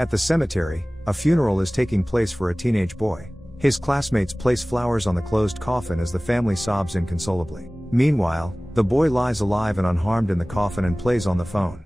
At the cemetery, a funeral is taking place for a teenage boy. His classmates place flowers on the closed coffin as the family sobs inconsolably. Meanwhile, the boy lies alive and unharmed in the coffin and plays on the phone.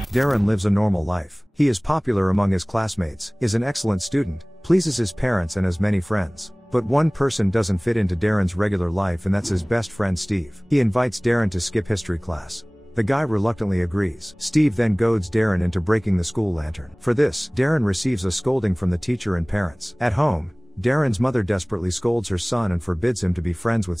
Darren lives a normal life. He is popular among his classmates, is an excellent student, pleases his parents and has many friends. But one person doesn't fit into Darren's regular life and that's his best friend Steve. He invites Darren to skip history class. The guy reluctantly agrees. Steve then goads Darren into breaking the school lantern. For this, Darren receives a scolding from the teacher and parents. At home, Darren's mother desperately scolds her son and forbids him to be friends with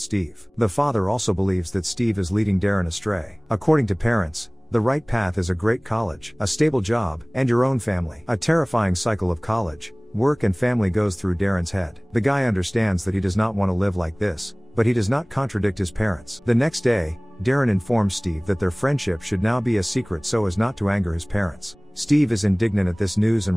Steve. The father also believes that Steve is leading Darren astray. According to parents, the right path is a great college, a stable job, and your own family. A terrifying cycle of college, work and family goes through Darren's head. The guy understands that he does not want to live like this, but he does not contradict his parents. The next day, Darren informs Steve that their friendship should now be a secret so as not to anger his parents. Steve is indignant at this news and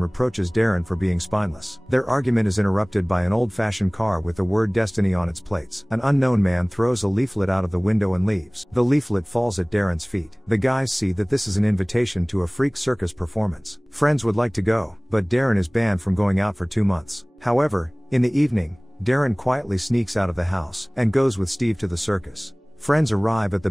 reproaches Darren for being spineless. Their argument is interrupted by an old fashioned car with the word destiny on its plates. An unknown man throws a leaflet out of the window and leaves. The leaflet falls at Darren's feet. The guys see that this is an invitation to a freak circus performance. Friends would like to go, but Darren is banned from going out for two months. However, in the evening, Darren quietly sneaks out of the house and goes with Steve to the circus. Friends arrive at the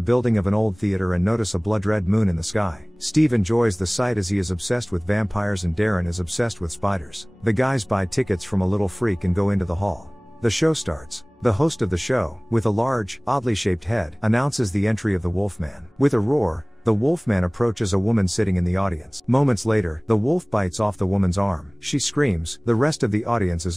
building of an old theater and notice a blood red moon in the sky. Steve enjoys the sight as he is obsessed with vampires and Darren is obsessed with spiders. The guys buy tickets from a little freak and go into the hall. The show starts. The host of the show, with a large, oddly shaped head, announces the entry of the Wolfman. With a roar, the wolfman approaches a woman sitting in the audience. Moments later, the wolf bites off the woman's arm. She screams. The rest of the audience is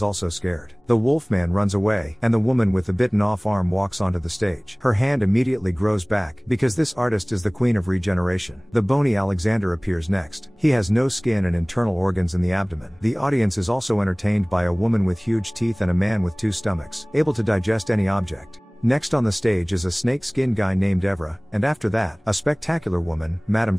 also scared. The wolfman runs away, and the woman with the bitten off arm walks onto the stage. Her hand immediately grows back, because this artist is the queen of regeneration. The bony Alexander appears next. He has no skin and internal organs in the abdomen. The audience is also entertained by a woman with huge teeth and a man with two stomachs, able to digest any object. Next on the stage is a snake skin guy named Evra, and after that, a spectacular woman, Madame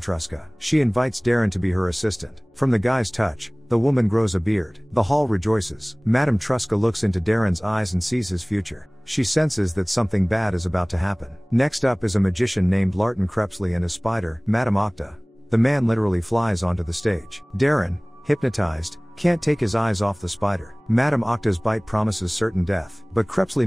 Truska. She invites Darren to be her assistant. From the guy's touch, the woman grows a beard. The hall rejoices. Madame Truska looks into Darren's eyes and sees his future. She senses that something bad is about to happen. Next up is a magician named Larten Crepsley and a spider, Madame Octa. The man literally flies onto the stage. Darren, hypnotized, can't take his eyes off the spider. Madame Octa's bite promises certain death, but Crepsley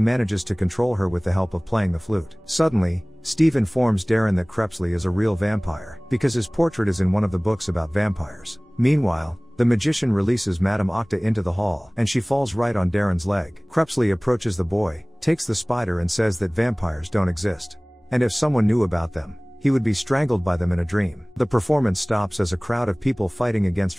manages to control her with the help of playing the flute. Suddenly, Steve informs Darren that Crepsley is a real vampire, because his portrait is in one of the books about vampires. Meanwhile, the magician releases Madame Octa into the hall, and she falls right on Darren's leg. Crepsley approaches the boy, takes the spider and says that vampires don't exist. And if someone knew about them, he would be strangled by them in a dream. The performance stops as a crowd of people fighting against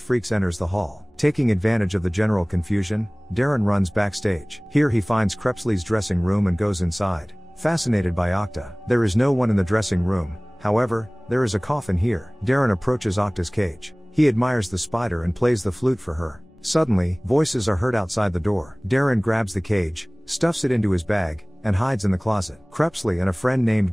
freaks enters the hall. Taking advantage of the general confusion, Darren runs backstage. Here he finds Crepsley's dressing room and goes inside. Fascinated by Octa, there is no one in the dressing room, however, there is a coffin here. Darren approaches Octa's cage. He admires the spider and plays the flute for her. Suddenly, voices are heard outside the door. Darren grabs the cage, stuffs it into his bag, and hides in the closet. Crepsley and a friend named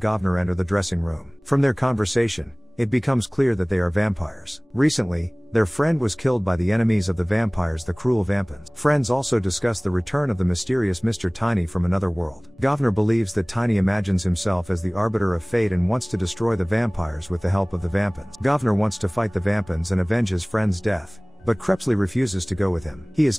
Gavner enter the dressing room. From their conversation, it becomes clear that they are vampires. Recently, their friend was killed by the enemies of the vampires, the cruel vampins. Friends also discuss the return of the mysterious Mr. Tiny from another world. Gavner believes that Tiny imagines himself as the arbiter of fate and wants to destroy the vampires with the help of the vampins. Gavner wants to fight the vampins and avenge his friend's death, but Crepsley refuses to go with him. He is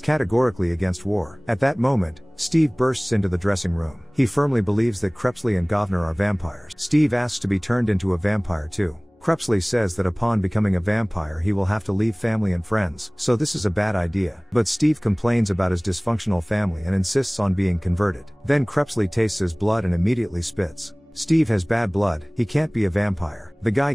categorically against war. At that moment, Steve bursts into the dressing room. He firmly believes that Crepsley and Gavner are vampires. Steve asks to be turned into a vampire too. Crepsley says that upon becoming a vampire he will have to leave family and friends, so this is a bad idea. But Steve complains about his dysfunctional family and insists on being converted. Then Crepsley tastes his blood and immediately spits. Steve has bad blood, he can't be a vampire. The guy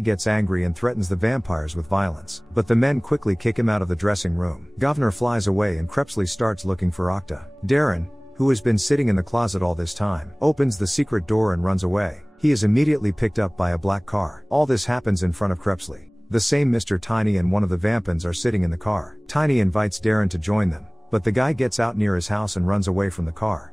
gets angry and threatens the vampires with violence. But the men quickly kick him out of the dressing room. Gavner flies away and Crepsley starts looking for Octa. Darren, who has been sitting in the closet all this time, opens the secret door and runs away. He is immediately picked up by a black car. All this happens in front of Crepsley. The same Mr. Tiny and one of the vampins are sitting in the car. Tiny invites Darren to join them, but the guy gets out near his house and runs away from the car.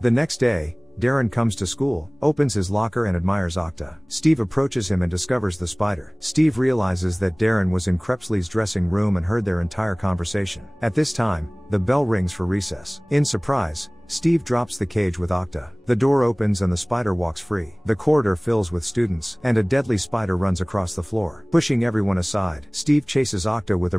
The next day, Darren comes to school, opens his locker and admires Octa. Steve approaches him and discovers the spider. Steve realizes that Darren was in Crepsley's dressing room and heard their entire conversation. At this time, the bell rings for recess. In surprise, Steve drops the cage with Octa. The door opens and the spider walks free. The corridor fills with students, and a deadly spider runs across the floor. Pushing everyone aside, Steve chases Octa with a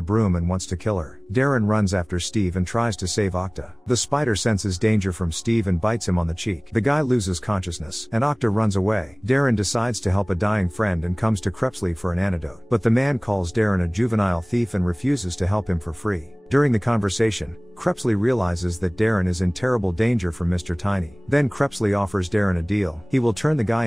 broom and wants to kill her. Darren runs after Steve and tries to save Octa. The spider senses danger from Steve and bites him on the cheek. The guy loses consciousness, and Octa runs away. Darren decides to help a dying friend and comes to Crepsley for an antidote. But the man calls Darren a juvenile thief and refuses to help him for free. During the conversation, Crepsley realizes that Darren is in terrible danger from Mr. Tiny. Then Crepsley offers Darren a deal. He will turn the guy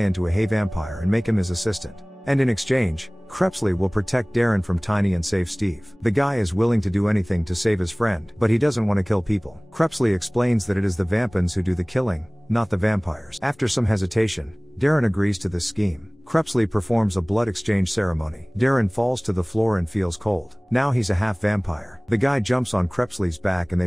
into a hay vampire and make him his assistant. And in exchange, Crepsley will protect Darren from Tiny and save Steve. The guy is willing to do anything to save his friend, but he doesn't want to kill people. Crepsley explains that it is the vampins who do the killing, not the vampires. After some hesitation, Darren agrees to this scheme. Crepsley performs a blood exchange ceremony. Darren falls to the floor and feels cold. Now he's a half vampire. The guy jumps on Crepsley's back and they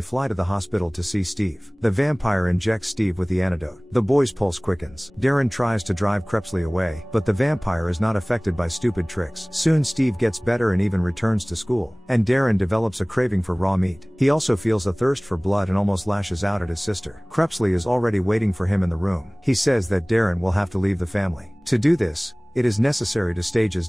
fly to the hospital to see Steve. The vampire injects Steve with the antidote. The boy's pulse quickens. Darren tries to drive Crepsley away, but the vampire is not affected by stupid tricks. Soon Steve gets better and even returns to school. And Darren develops a craving for raw meat. He also feels a thirst for blood and almost lashes out at his sister. Crepsley is already waiting for him in the room. He says that Darren will have to leave the family. To do this, it is necessary to stage his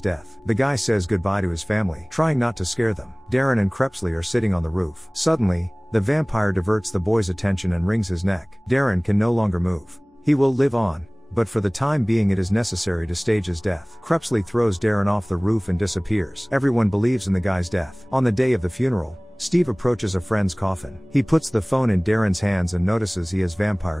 death. The guy says goodbye to his family, trying not to scare them. Darren and Crepsley are sitting on the roof. Suddenly, the vampire diverts the boy's attention and wrings his neck. Darren can no longer move. He will live on, but for the time being it is necessary to stage his death. Crepsley throws Darren off the roof and disappears. Everyone believes in the guy's death. On the day of the funeral, Steve approaches a friend's coffin. He puts the phone in Darren's hands and notices he has vampire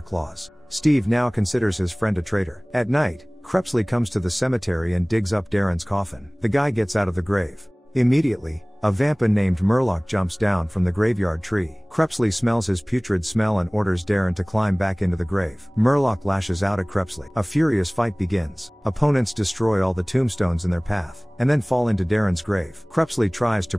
claws. Steve now considers his friend a traitor. At night, Crepsley comes to the cemetery and digs up Darren's coffin. The guy gets out of the grave. Immediately, a vampin named Murlough jumps down from the graveyard tree. Crepsley smells his putrid smell and orders Darren to climb back into the grave. Murlough lashes out at Crepsley. A furious fight begins. Opponents destroy all the tombstones in their path, and then fall into Darren's grave. Crepsley tries to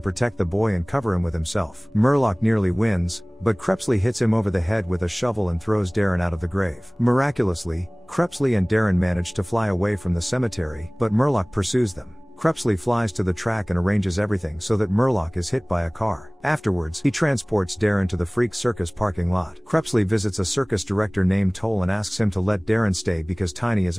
protect the boy and cover him with himself. Murlough nearly wins, but Crepsley hits him over the head with a shovel and throws Darren out of the grave. Miraculously, Crepsley and Darren manage to fly away from the cemetery, but Murlough pursues them. Crepsley flies to the track and arranges everything so that Murlough is hit by a car. Afterwards, he transports Darren to the Freak Circus parking lot. Crepsley visits a circus director named Tall and asks him to let Darren stay because Tiny is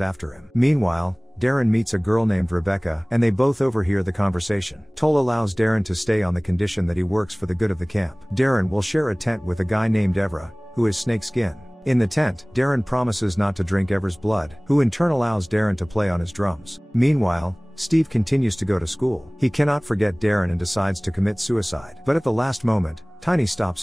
after him. Meanwhile, Darren meets a girl named Rebecca, and they both overhear the conversation. Tall allows Darren to stay on the condition that he works for the good of the camp. Darren will share a tent with a guy named Evra, who is snakeskin. In the tent, Darren promises not to drink Evra's blood, who in turn allows Darren to play on his drums. Meanwhile, Steve continues to go to school. He cannot forget Darren and decides to commit suicide. But at the last moment, Tiny stops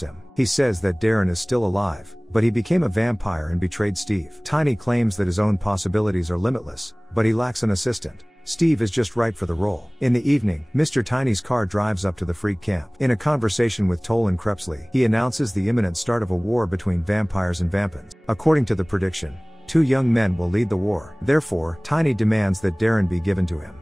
him. He says that Darren is still alive, but he became a vampire and betrayed Steve. Tiny claims that his own possibilities are limitless, but he lacks an assistant. Steve is just right for the role. In the evening, Mr. Tiny's car drives up to the freak camp. In a conversation with Tall and Crepsley, he announces the imminent start of a war between vampires and vampins. According to the prediction, Two young men will lead the war. Therefore, Tiny demands that Darren be given to him.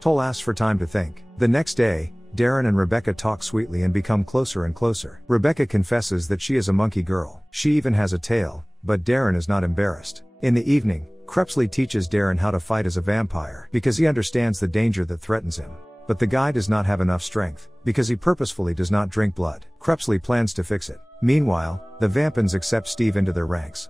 Tall asks for time to think. The next day, Darren and Rebecca talk sweetly and become closer and closer. Rebecca confesses that she is a monkey girl. She even has a tail, but Darren is not embarrassed. In the evening, Crepsley teaches Darren how to fight as a vampire because he understands the danger that threatens him. But the guy does not have enough strength, because he purposefully does not drink blood. Crepsley plans to fix it. Meanwhile, the Vampins accept Steve into their ranks.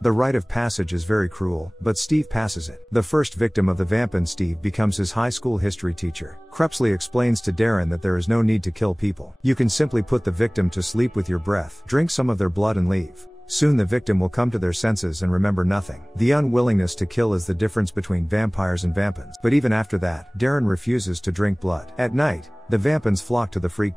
The rite of passage is very cruel, but Steve passes it. The first victim of the Vampin Steve becomes his high school history teacher. Crepsley explains to Darren that there is no need to kill people. You can simply put the victim to sleep with your breath, drink some of their blood and leave. Soon the victim will come to their senses and remember nothing. The unwillingness to kill is the difference between vampires and vampins. But even after that, Darren refuses to drink blood. At night, the vampins flock to the freak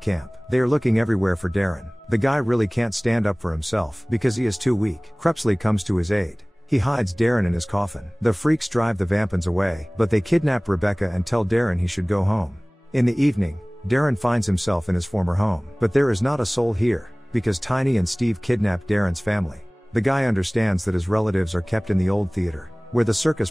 camp. They are looking everywhere for Darren. The guy really can't stand up for himself because he is too weak. Crepsley comes to his aid. He hides Darren in his coffin. The freaks drive the vampins away, but they kidnap Rebecca and tell Darren he should go home. In the evening, Darren finds himself in his former home. But there is not a soul here because Tiny and Steve kidnapped Darren's family. The guy understands that his relatives are kept in the old theater, where the circus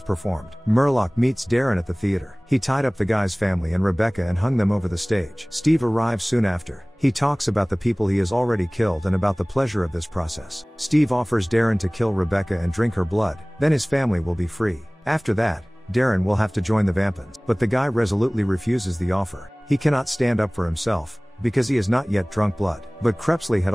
performed. Murlough meets Darren at the theater. He tied up the guy's family and Rebecca and hung them over the stage. Steve arrives soon after. He talks about the people he has already killed and about the pleasure of this process. Steve offers Darren to kill Rebecca and drink her blood, then his family will be free. After that, Darren will have to join the Vampins. But the guy resolutely refuses the offer. He cannot stand up for himself, because he has not yet drunk blood. But Crepsley had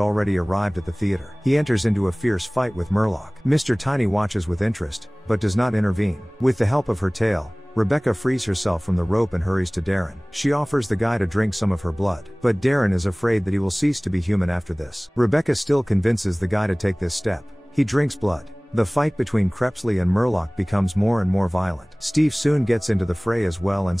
already arrived at the theater. He enters into a fierce fight with Murlough. Mr. Tiny watches with interest, but does not intervene. With the help of her tail, Rebecca frees herself from the rope and hurries to Darren. She offers the guy to drink some of her blood. But Darren is afraid that he will cease to be human after this. Rebecca still convinces the guy to take this step. He drinks blood. The fight between Crepsley and Murlough becomes more and more violent. Steve soon gets into the fray as well and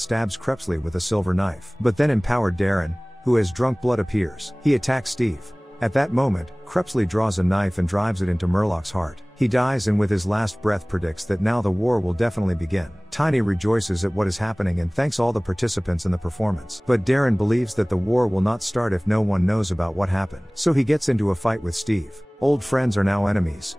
stabs Crepsley with a silver knife. But then empowered Darren, who has drunk blood appears. He attacks Steve. At that moment, Crepsley draws a knife and drives it into Murlough's heart. He dies and with his last breath predicts that now the war will definitely begin. Tiny rejoices at what is happening and thanks all the participants in the performance. But Darren believes that the war will not start if no one knows about what happened. So he gets into a fight with Steve. Old friends are now enemies,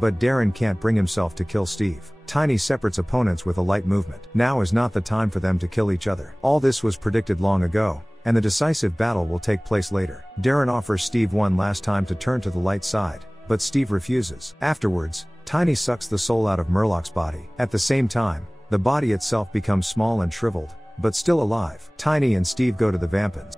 but Darren can't bring himself to kill Steve. Tiny separates opponents with a light movement. Now is not the time for them to kill each other. All this was predicted long ago, and the decisive battle will take place later. Darren offers Steve one last time to turn to the light side, but Steve refuses. Afterwards, Tiny sucks the soul out of Murlough's body. At the same time, the body itself becomes small and shriveled, but still alive. Tiny and Steve go to the Vampins.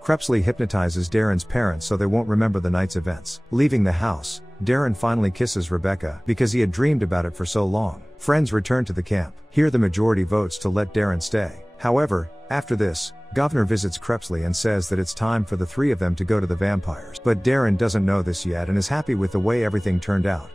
Crepsley hypnotizes Darren's parents so they won't remember the night's events. Leaving the house, Darren finally kisses Rebecca because he had dreamed about it for so long. Friends return to the camp. Here the majority votes to let Darren stay. However, after this, Gavner visits Crepsley and says that it's time for the three of them to go to the vampires. But Darren doesn't know this yet and is happy with the way everything turned out.